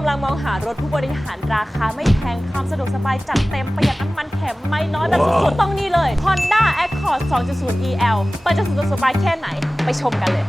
กำลังมองหารถผู้บริหารราคาไม่แพงความสะดวกสบายจัดเต็มประหยัดน้ำมันแถมไม่น้อยแบบสุดๆต้องนี่เลย Honda Accord 2.0 EL มันจะสะดวกสบายแค่ไหนไปชมกันเลย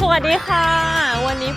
สวัสดีค่ะวันนี้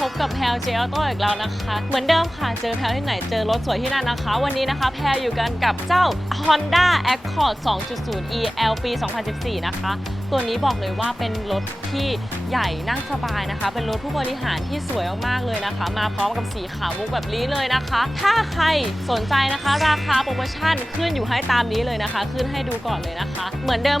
พบกับแพลเจลโต้อีกแล้วนะคะ เหมือนเดิมค่ะ เจอแพลที่ไหนเจอรถสวยที่นั่นนะคะ วันนี้นะคะแพลอยู่กันกับเจ้า Honda Accord 2.0 EL ปี 2014 นะคะตัวนี้บอกเลยว่าเป็นรถที่ใหญ่นั่งสบายนะคะ เป็นรถผู้บริหารที่สวยมากๆเลยนะคะ มาพร้อมกับสีขาวมุกแบบนี้เลยนะคะ ถ้าใครสนใจนะคะ ราคาโปรโมชั่นขึ้นอยู่ให้ตามนี้เลยนะคะ ขึ้นให้ดูก่อนเลยนะคะ เหมือนเดิม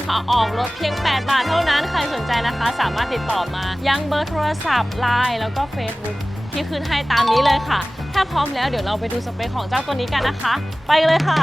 ค่ะออกรถเพียง 8 บาทเท่านั้นใครสนใจนะคะ สามารถติดต่อมายังเบอร์โทรศัพท์ไลน์แล้วก็ Facebook ที่ขึ้นให้ตามนี้เลยค่ะ ถ้าพร้อมแล้วเดี๋ยวเราไปดูสเปคของเจ้าตัวนี้กันนะคะ ไปเลยค่ะ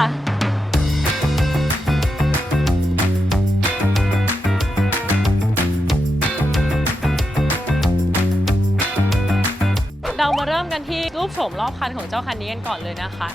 มาเริ่มกันที่รูปโฉมรอบคันของเจ้าคันนี้กันก่อนเลยนะคะ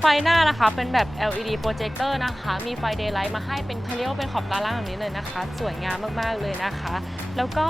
ไฟหน้านะคะเป็นแบบ LED โปรเจคเตอร์นะคะ มีไฟ daylight มาให้เป็นเขาเรียกว่าเป็นขอบตาล่างแบบนี้เลยนะคะ สวยงามมากๆเลยนะคะ แล้วก็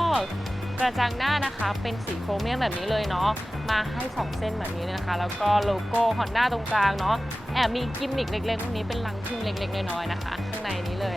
กระจังหน้านะคะเป็นสีโครเมียมแบบนี้เลยเนาะมาให้ 2 เส้นแบบนี้เลยนะคะ แล้วก็โลโก้ Honda ตรงกลางเนาะแอบมีกิมมิคเล็กๆตรงนี้เป็นรังพึ่งเล็กๆน้อยๆนะคะ ข้างในนี้เลย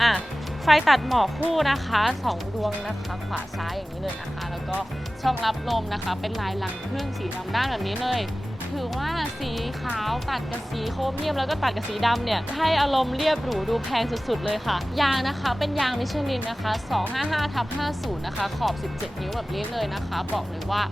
อะ ไฟตัดหมอกคู่นะคะ2ดวงนะคะขวาซ้ายอย่างนี้เลยนะคะ แล้วก็ช่องรับลมนะคะ เป็นลายรังพึ่งสีดำด้านแบบนี้เลย ถือว่าสีขาวตัดกับสีโครเมียมแล้วก็ตัดกับสีดำเนี่ยให้อารมณ์เรียบหรูดูแพงสุดๆเลยค่ะ ยางนะคะเป็นยางมิชลินนะคะ 255ทับ50 นะคะ ขอบ 17 นิ้วแบบนี้เลยนะคะ บอกเลยว่า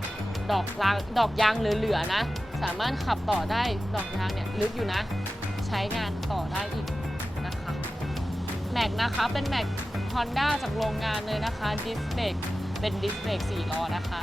ดอกลางดอกยางเหลือๆนะ สามารถขับต่อได้ดอกยางเนี่ยลึกอยู่นะ ใช้งานต่อได้อีก แม็กนะคะ เป็นแม็ก Honda จากโรงงานเลยนะคะดิสเบรกเป็นดิสเบรก4ล้อนะคะ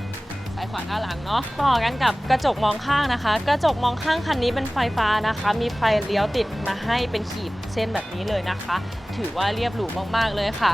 ซ้ายขวาหน้าหลังเนาะต่อกันกับกระจกมองข้างนะคะ กระจกมองข้างคันนี้เป็นไฟฟ้านะคะ มีไฟเลี้ยวติดมาให้เป็นขีดเส้นแบบนี้เลยนะคะ ถือว่าเรียบหรูมากๆเลยค่ะ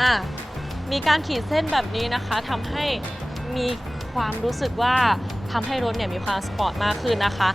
อะมีการขีดเส้นแบบนี้นะคะทำให้มีความรู้สึกว่าทำให้รถเนี่ยมีความสปอร์ตมากขึ้นนะคะ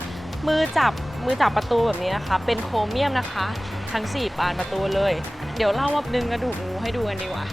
มือจับมือจับประตูแบบนี้นะคะ เป็นโครเมียมนะคะ ทั้ง4บานประตูเลย เดี๋ยวเล่าว่าดึงกระดูกงูให้ดูกันดีกว่า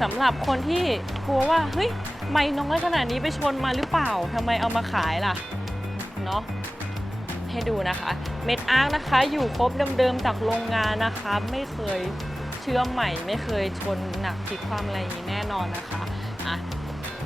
สำหรับคนที่กลัวว่าเฮ้ยไม่น้อยขนาดนี้ไปชนมาหรือเปล่าทำไมเอามาขายล่ะเนาะให้ดูนะคะ เม็ดอาร์คนะคะอยู่ครบเดิมๆจากโรงงานนะคะ ไม่เคยเชื่อมใหม่ไม่เคยชนหนักพลิกความอะไรอย่างนี้แน่นอนนะคะอะ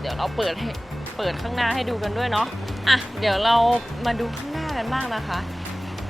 เดี๋ยวเราเปิดให้เปิดข้างหน้าให้ดูกันด้วยเนาะอะเดี๋ยวเรามาดูข้างหน้ากันบ้างนะคะ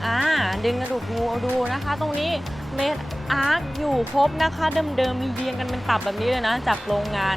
อ่าดึงกระดูกงูดูนะคะ ตรงนี้เมดอาร์คอยู่ครบนะคะเดิมๆเรียงกันเป็นตับแบบนี้เลยนะ จากโรงงาน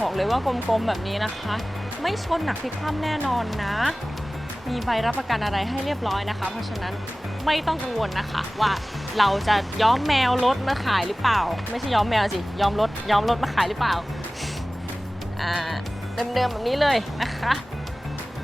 บอกเลยว่ากลมๆแบบนี้นะคะ ไม่ชนหนักพลิกคว่ำแน่นอนนะ มีใบรับประกันอะไรให้เรียบร้อยนะคะ เพราะฉะนั้นไม่ต้องกังวลนะคะ ว่าเราจะย้อมแมวรถมาขายหรือเปล่า ไม่ใช่ย้อมแมวสิย้อมรถย้อมรถมาขายหรือเปล่าอ่าเดิมๆแบบนี้เลยนะคะ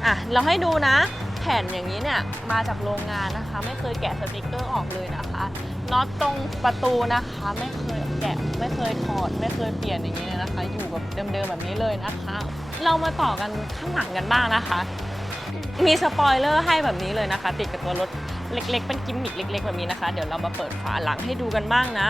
อะเราให้ดูนะ แผ่นอย่างนี้เนี่ยมาจากโรงงานนะคะ ไม่เคยแกะสติกเกอร์ออกเลยนะคะน็อตตรงประตูนะคะ ไม่เคยแกะไม่เคยถอด ไม่เคยเปลี่ยนอย่างนี้เลยนะคะ อยู่แบบเดิมๆแบบนี้เลยนะคะ เรามาต่อกันข้างหลังกันบ้างนะคะ มีสปอยเลอร์ให้แบบนี้เลยนะคะ ติดกับตัวรถ เล็กๆ เป็นกิมมิคเล็กๆแบบนี้นะคะ เดี๋ยวเรามาเปิดฝาหลังให้ดูกันบ้างนะ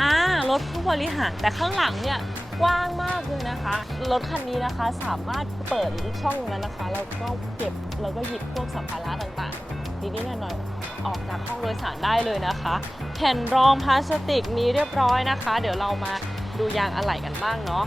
อ่ารถผู้บริหาร แต่ข้างหลังเนี่ยกว้างมากเลยนะคะ รถคันนี้นะคะสามารถเปิดช่องนั้นนะคะ แล้วก็เก็บแล้วก็หยิบพวกสัมภาระต่างๆนิดๆหน่อยๆออกจากห้องโดยสารได้เลยนะคะ แผ่นรองพลาสติกมีเรียบร้อยนะคะ เดี๋ยวเรามาดูยางอะไหล่กันบ้างเนาะ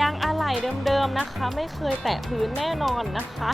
ยางอะไหล่เดิมๆนะคะ ไม่เคยแตะพื้นแน่นอนนะคะ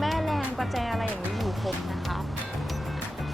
แม่แรงประแจอะไรอย่างนี้อยู่ครบนะคะ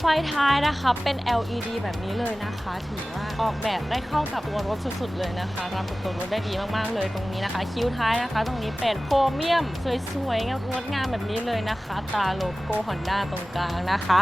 ไฟท้ายนะคะเป็น LED แบบนี้เลยนะคะ ถือว่าออกแบบได้เข้ากับตัวรถสุดๆ เลยนะคะรับกับตัวรถได้ดีมากๆเลยตรงนี้นะคะ คิ้วท้ายนะคะ ตรงนี้เป็นโครเมียม สวยๆงดงามแบบนี้เลยนะคะตาโลโก้ Honda ตรงกลางนะคะ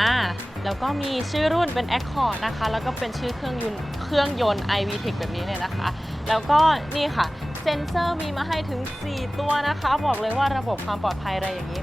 อ่าแล้วก็มีชื่อรุ่นเป็น Accord นะคะ แล้วก็เป็นชื่อเครื่องยนต์เครื่องยนต์ iVTEC แบบนี้เลยนะคะ แล้วก็นี่ค่ะ เซ็นเซอร์มีมาให้ถึง 4 ตัวนะคะ บอกเลยว่าระบบความปลอดภัยอะไรอย่างนี้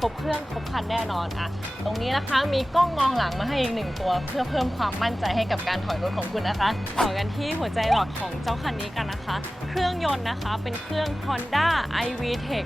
ครบเครื่องครบคันแน่นอนอะตรงนี้นะคะมีกล้องมองหลังมาให้อีกหนึ่งตัว เพื่อเพิ่มความมั่นใจให้กับการถอยรถของคุณนะคะ ต่อกันที่หัวใจหลักของเจ้าคันนี้กันนะคะ เครื่องยนต์นะคะเป็นเครื่อง Honda iVTEC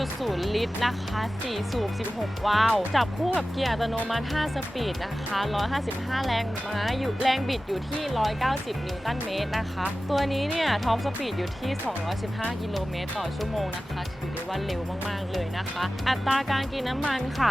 2.0 ลิตรนะคะ4สูบ16 วาล์วจับคู่กับเกียร์อัตโนมัติ 5 สปีดนะคะ 155 แรงม้าอยู่แรงบิดอยู่ที่ 190 นิวตันเมตรนะคะ ตัวนี้เนี่ยท็อปสปีดอยู่ที่ 215 กิโลเมตรต่อชั่วโมงนะคะ ถือได้ว่าเร็วมาก ๆ เลยนะคะ อัตราการกินน้ำมันค่ะ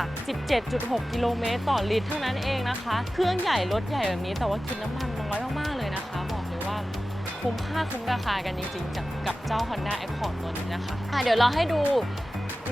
17.6 กิโลเมตรต่อลิตรเท่านั้นเองนะคะ เครื่องใหญ่รถใหญ่แบบนี้แต่ว่ากินน้ำมันน้อยมากๆเลยนะคะ บอกเลยว่าคุ้มค่าคุ้มราคากันจริงๆจากกับเจ้า Honda Accord ตัวนี้นะคะะเดี๋ยวเราให้ดู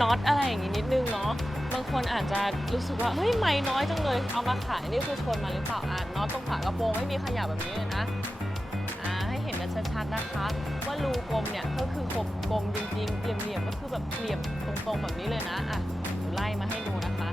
น็อตอะไรอย่างงี้นิดนึงเนาะบางคนอาจจะรู้สึกว่าเฮ้ยไม่น้อยจังเลย เอามาขายนี่คือชนมาหรือเปล่าอะน็อตตรงฝากระโปรงไม่มีขยับแบบนี้เลยนะอ่าให้เห็นกันชัดๆนะคะ ว่ารูกลมเนี่ยก็คือคมกลมจริงๆเหลี่ยมๆก็คือแบบเหลี่ยมตรงๆแบบนี้เลยนะอะ ไล่มาให้ดูนะคะ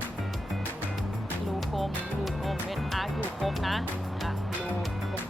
รูกลมรูกลมเม็ดอาร์คอยู่ครบนะอะรู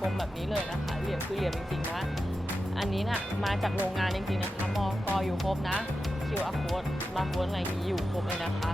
กลมๆแบบนี้เลยนะคะเหลี่ยมคือเหลี่ยมจริงๆนะ อันนี้น่ะมาจากโรงงานจริงๆนะคะมอกอยู่ครบนะ QR code มาโค้ดอะไรนี้อยู่ครบเลยนะคะ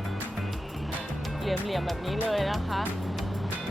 อะเหลี่ยมๆแบบนี้เลยนะคะ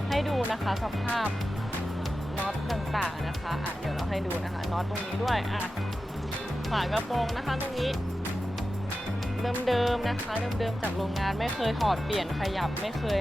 ให้ดูนะคะสภาพน็อตต่างๆนะคะอะเดี๋ยวเราให้ดูนะคะน็อตตรงนี้ด้วยอะฝากระโปรงนะคะตรงนี้ เดิมๆนะคะ เดิมๆจากโรงงานไม่เคยถอดเปลี่ยนขยับ ไม่เคย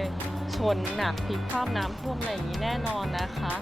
ชนหนักพลิกคว่ำน้ำท่วมอะไรอย่างนี้แน่นอนนะคะ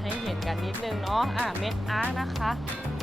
ให้เห็นกันนิดนึงเนาะอะเม็ดอาร์นะคะ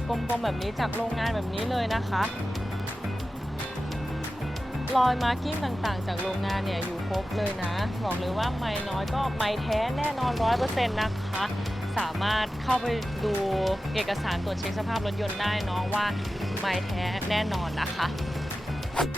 กลมๆแบบนี้จากโรงงานแบบนี้เลยนะคะรอยมาร์กิ้งต่างๆ จากโรงงานเนี่ยอยู่ครบเลยนะ บอกเลยว่าไม่น้อยก็ไม่แท้แน่นอน100%นะคะ สามารถเข้าไปดูเอกสารตรวจเช็คสภาพรถยนต์ได้เนาะว่าไม่แท้แน่นอนนะคะ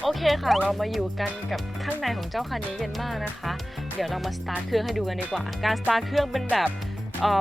โอเคค่ะ เรามาอยู่กันกับข้างในของเจ้าคันนี้กันบ้างนะคะ เดี๋ยวเรามาสตาร์ทเครื่องให้ดูกันดีกว่า การสตาร์ทเครื่องเป็นแบบ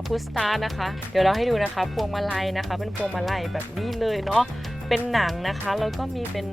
พุชสตาร์นะคะ เดี๋ยวเราให้ดูนะคะ พวงมาลัยนะคะ เป็นพวงมาลัยแบบนี้เลยเนาะ เป็นหนังนะคะ แล้วก็มีเป็น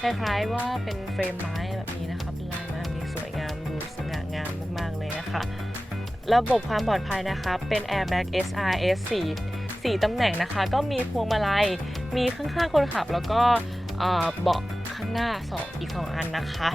คล้ายๆว่าเป็นเฟรมไม้แบบนี้นะคะ เป็นลายไม้แบบนี้สวยงามดูสง่างามมากๆเลยนะคะ ระบบความปลอดภัยนะคะเป็น Airbag SRS 4 4ตำแหน่งนะคะ ก็มีพวงมาลัย มีข้างๆคนขับ แล้วก็เบาะข้างหน้าสองอีก 2 อันนะคะ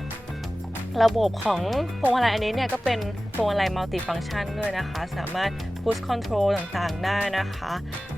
ระบบของพวงมาลัยอันนี้เนี่ยก็เป็นพวงมาลัยมัลติฟัง c t ชันด้วยนะคะ สามารถ push control ต่างๆได้นะคะ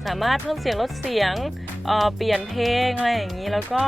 สามารถเพิ่มเสียงลดเสียงเเปลี่ยนเพลงอะไรอย่างนี้ แล้วก็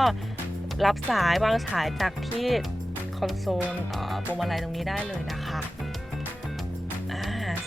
รับสายวางสายจากที่คอนโซลพวงมาลัยตรงนี้ได้เลยนะคะ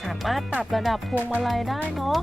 สามารถปรับระดับพวงมาลัยได้เนาะ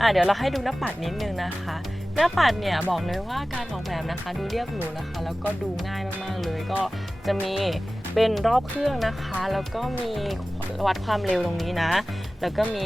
อ่าเดี๋ยวเราให้ดูหน้าปัดนิดนึงนะคะ หน้าปัดเนี่ยบอกเลยว่าการออกแบบนะคะ ดูเรียบหรูนะคะ แล้วก็ดูง่ายมากๆเลยก็จะมีเป็นรอบเครื่องนะคะ แล้วก็มีวัดความเร็วตรงนี้นะ แล้วก็มี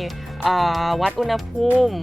วัดอุณหภูมิ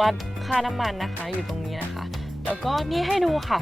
วัดค่าน้ำมันนะคะอยู่ตรงนี้นะคะ แล้วก็นี่ให้ดูค่ะ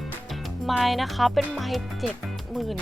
ไม้นะคะเป็นไม้เจ็ดหมื่น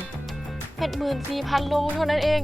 เจ็ดหมื่นสี่พันโลเท่านั้นเอง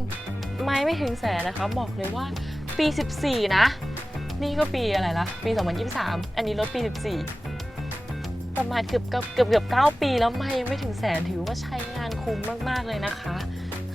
ไม้ไม่ถึงแสนนะคะ บอกเลยว่า ปี 14 นะ นี่ก็ปีอะไรละปี 2023 อันนี้รถปี 14 ประมาณเกือบเกือบเกือบเกือบ9ปีแล้วไม่ยังไม่ถึงแสนถือว่าใช้งานคุ้มมาก ๆ เลยนะคะ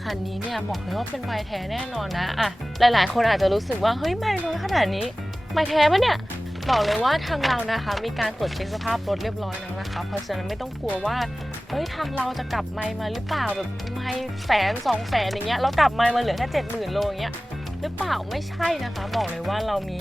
คันนี้เนี่ยบอกเลยว่าเป็นไม้แท้แน่นอนนะอะหลาย ๆ คนอาจจะรู้สึกว่า เฮ้ย ไม่น้อยขนาดนี้ ไม้แท้ปะเนี่ยบอกเลยว่าทางเรานะคะมีการตรวจเช็คสภาพรถเรียบร้อยแล้วนะคะ เพราะฉะนั้นไม่ต้องกลัวว่าเฮ้ยทางเราจะกลับไมมาหรือเปล่าแบบไม้แสนสองแสนอย่างเงี้ยแล้วกลับไมมาเหลือแค่เจ็ดหมื่นโลอย่างเงี้ย หรือเปล่าไม่ใช่นะคะ บอกเลยว่าเรามี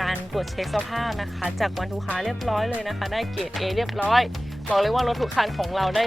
การตรวจเช็คสภาพนะคะ จากวันทุกค้าเรียบร้อยเลยนะคะ ได้เกรด A เรียบร้อย บอกเลยว่ารถทุกคันของเราได้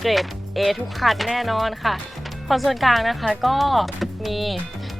เกรด A ทุกคันแน่นอนค่ะคอนโซลกลางนะคะก็มี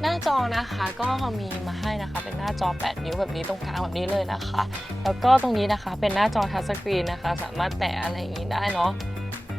หน้าจอนะคะก็มีมาให้นะคะเป็นหน้าจอ 8 นิ้วแบบนี้ตรงกลางแบบนี้เลยนะคะ แล้วก็ตรงนี้นะคะเป็นหน้าจอทัชสกรีนนะคะ สามารถแตะอะไรอย่างนี้ได้เนาะ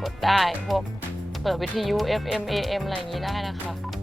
กดได้พวกเปิดวิทยุ FM AM อะไรอย่างนี้ได้นะคะอะ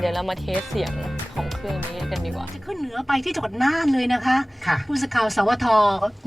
เดี๋ยวเรามาเทสเสียงของเครื่องนี้กันดีกว่า จะขึ้นเหนือไปที่จังหวัดน่านเลยนะคะค่ะ ผู้สื่อข่าวสวท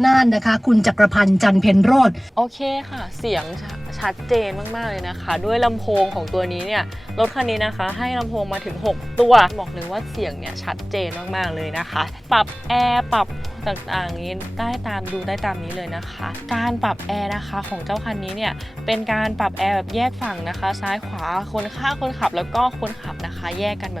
น่านนะคะ คุณจักรพันธ์จันเพนโรธโอเคค่ะ เสียงชชัดเจนมาก ๆ เลยนะคะ ด้วยลำโพงของตัวนี้เนี่ยรถคันนี้นะคะ ให้ลำโพงมาถึง 6 ตัว บอกเลยว่าเสียงเนี่ยชัดเจนมาก ๆ เลยนะคะ ปรับแอร์ปรับ ต่างๆนี้ได้ตามดูได้ตามนี้เลยนะคะ การปรับแอร์นะคะของเจ้าคันนี้เนี่ยเป็นการปรับแอร์แบบแยกฝั่งนะคะ ซ้ายขวาคนข้างคนขับแล้วก็คนขับนะคะ แยกกันแบ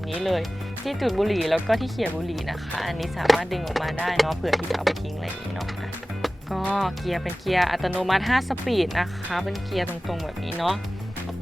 บนี้เลย ที่จุดบุหรี่แล้วก็ที่เขี่ยบุหรี่นะคะ อันนี้สามารถดึงออกมาได้เนาะเผื่อที่จะเอาไปทิ้งอะไรอย่างนี้เนาะอะก็เกียร์เป็นเกียร์อัตโนมัติ 5 สปีดนะคะ เป็นเกียร์ตรงๆแบบนี้เนาะ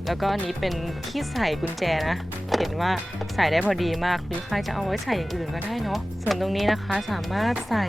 แล้วก็อันนี้เป็นที่ใส่กุญแจนะ เห็นว่าใส่ได้พอดีมาก หรือใครจะเอาไว้ใส่อย่างอื่นก็ได้เนาะส่วนตรงนี้นะคะสามารถใส่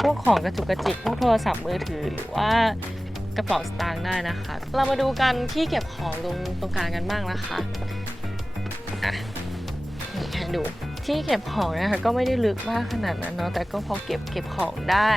พวกของกระจุกกระจิกพวกโทรศัพท์มือถือหรือว่ากระเป๋าสตางค์ได้นะคะ เรามาดูกันที่เก็บของตรงตรงกลางกันบ้างนะคะอะนี่ให้ดู ที่เก็บของนะคะก็ไม่ได้ลึกมากขนาดนั้นเนาะแต่ก็พอเก็บเก็บของได้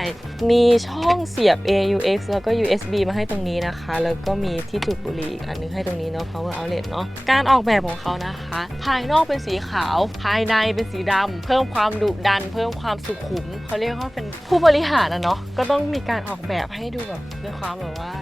มีช่องเสียบ AUX แล้วก็ USB มาให้ตรงนี้นะคะ แล้วก็มีที่จุดบุหรี่อีกอันนึงให้ตรงนี้เนาะ power outlet เนาะการออกแบบของเขานะคะ ภายนอกเป็นสีขาว ภายในเป็นสีดำเพิ่มความดุดัน เพิ่มความสุขุมเขาเรียกว่าเป็นผู้บริหารนะเนาะก็ต้องมีการออกแบบให้ดูแบบด้วยความแบบว่า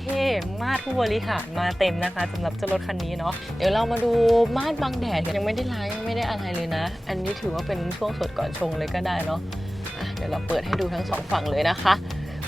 เท่ๆมาดผู้บริหารมาเต็มนะคะสำหรับเจ้ารถคันนี้เนาะเดี๋ยวเรามาดูมาดบังแดดยังไม่ได้ล้างยังไม่ได้อะไรเลยนะอันนี้ถือว่าเป็นช่วงสดก่อนชงเลยก็ได้เนาะะเดี๋ยวเราเปิดให้ดูทั้งสองฝั่งเลยนะคะ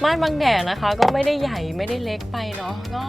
ม่านบังแดดนะคะ ก็ไม่ได้ใหญ่ไม่ได้เล็กไปเนาะก็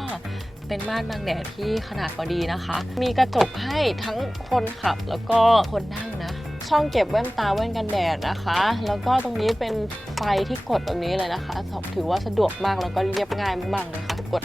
เป็นม่านบังแดดที่ขนาดพอดีนะคะ มีกระจกให้ทั้งคนขับแล้วก็คนนั่งนะ ช่องเก็บแว่นตาแว่นกันแดดนะคะ แล้วก็ตรงนี้เป็นไฟที่กดตรงนี้เลยนะคะถือว่าสะดวกมากแล้วก็เรียบง่ายมากๆเลยค่ะ กด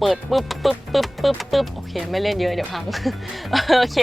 เปิดปึ๊บปึ๊บปึ๊บปึ๊บปึ๊บโอเค ไม่เล่นเยอะเดี๋ยวพัง โอเค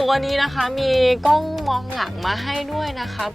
ตัวนี้นะคะมีกล้องมองหลังมาให้ด้วยนะคะ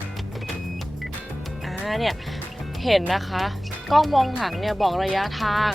อ่าเนี่ยเห็นนะคะกล้องมองหลังเนี่ยบอกระยะทาง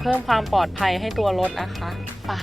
เพิ่มความปลอดภัยให้ตัวรถนะคะไปะ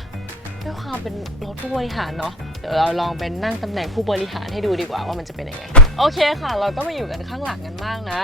ด้วยความเป็นรถผู้บริหารเนาะเดี๋ยวเราลองเป็นนั่งตำแหน่งผู้บริหารให้ดูดีกว่าว่ามันจะเป็นยังไง โอเคค่ะ เราก็มาอยู่กันข้างหลังกันมากนะ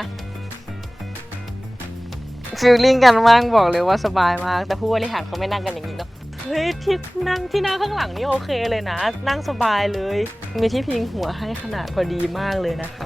ฟิลลิ่งกันมากบอกเลยว่าสบายมาก แต่ผู้บริหารเขาไม่นั่งกันอย่างนี้เนาะเฮ้ยที่นั่งที่นั่งข้างหลังนี่โอเคเลยนะ นั่งสบายเลย มีที่พิงหัวให้ขนาดพอดีมากเลยนะคะ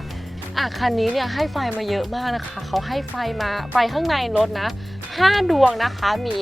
อะคันนี้เนี่ยให้ไฟมาเยอะมากนะคะ เขาให้ไฟมาไฟข้างในรถนะ 5 ดวงนะคะมี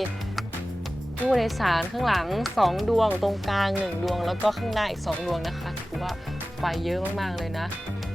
ผู้โดยสารข้างหลัง 2 ดวงตรงกลาง 1 ดวง แล้วก็ข้างหน้าอีก 2 ดวงนะคะถือว่าไฟเยอะมากๆเลยนะ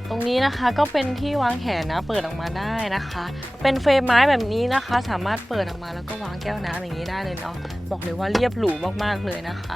ตรงนี้นะคะก็เป็นที่วางแขนนะเปิดออกมาได้นะคะ เป็นเฟรมไม้แบบนี้นะคะ สามารถเปิดออกมาแล้วก็วางแก้วน้ำอย่างนี้ได้เลยเนาะบอกเลยว่าเรียบหรูมากๆเลยนะคะ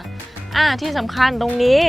อะที่สำคัญตรงนี้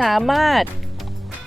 สามารถ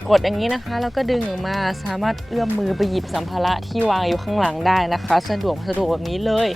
กดอย่างนี้นะคะ แล้วก็ดึงออกมาสามารถเอื้อมมือไปหยิบสัมภาระที่วางอยู่ข้างหลังได้นะคะ สะดวกสะดวกแบบนี้เลย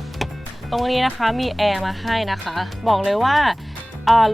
ตรงนี้นะคะมีแอร์มาให้นะคะ บอกเลยว่า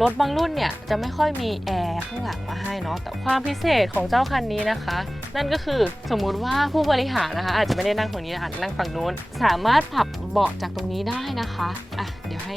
รถบางรุ่นเนี่ยจะไม่ค่อยมีแอร์ ข้างหลังมาให้เนาะแต่ความพิเศษของเจ้าคันนี้นะคะ นั่นก็คือสมมุติว่าผู้บริหารนะคะ อาจจะไม่ได้นั่งฝั่งนี้อาจจะนั่งฝั่งนู้น สามารถปรับเบาะจากตรงนี้ได้นะคะอะเดี๋ยวให้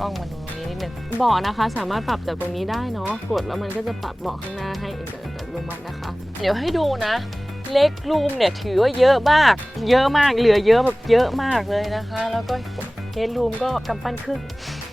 กล้องมาดูตรงนี้นิดนึงเบาะนะคะ สามารถปรับจากตรงนี้ได้เนาะกดแล้วมันก็จะปรับเบาะข้างหน้าให้เองอัตโนมัตินะคะ เดี๋ยวให้ดูนะเล็กรูมเนี่ยถือว่าเยอะมาก เยอะมากเหลือเยอะแบบเยอะมากเลยนะคะ แล้วก็เฮดรูมก็กำปั้นครึ่ง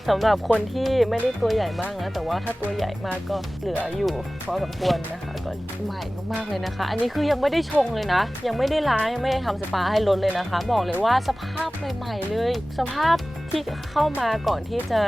สำหรับคนที่ไม่ได้ตัวใหญ่มากนะ แต่ว่าถ้าตัวใหญ่มากก็เหลืออยู่พอสมควรนะคะ ก็ใหม่มากๆเลยนะคะ อันนี้คือยังไม่ได้ชงเลยนะ ยังไม่ได้ล้างยังไม่ได้ทำสปาให้รถเลยนะคะ บอกเลยว่าสภาพใหม่ๆเลย สภาพที่เข้ามาก่อนที่จะ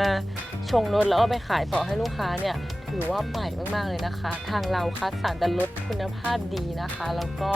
ชงรถแล้วเอาไปขายต่อให้ลูกค้าเนี่ยถือว่าใหม่มากๆเลยนะคะ ทางเราคัดสรรแต่รถคุณภาพดีนะคะ แล้วก็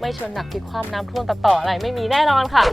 ไม่ชนหนักพลิกความน้ำท่วมตะต่ออะไรไม่มีแน่นอนค่ะ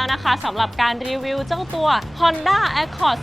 แล้วนะคะสำหรับการรีวิวเจ้าตัว Honda Accord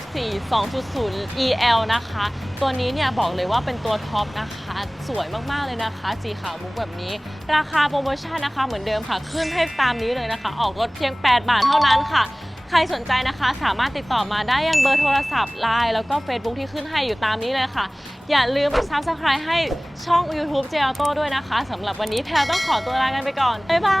2014 2.0 EL นะคะ ตัวนี้เนี่ยบอกเลยว่าเป็นตัวท็อปนะคะ สวยมากๆเลยนะคะ สีขาวมุกแบบนี้ ราคาโปรโมชั่นนะคะเหมือนเดิมค่ะ ขึ้นให้ตามนี้เลยนะคะ ออกรถเพียง 8 บาทเท่านั้นค่ะใครสนใจนะคะสามารถติดต่อมาได้ยังเบอร์โทรศัพท์ไลน์แล้วก็ Facebook ที่ขึ้นให้อยู่ตามนี้เลยค่ะ อย่าลืม Subscribe ให้ช่อง YouTube j a u t o ด้วยนะคะสำหรับวันนี้แพลต้องขอตัวลากันไปก่อน บ๊ายบา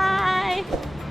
ย